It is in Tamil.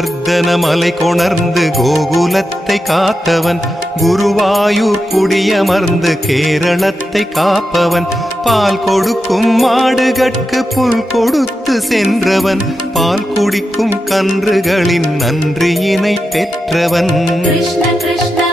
கோவர்தன மலை கொணர்ந்து கோகுலத்தை காத்தவன் குருவாயூர் குடியமர்ந்து கேரளத்தை காப்பவன் பால் கொடுக்கும் மாடுகட்கு புல் கொடுத்து சென்றவன் பால் குடிக்கும் கன்றுகளின் நன்றியினை பெற்றவன். கிருஷ்ண கிருஷ்ண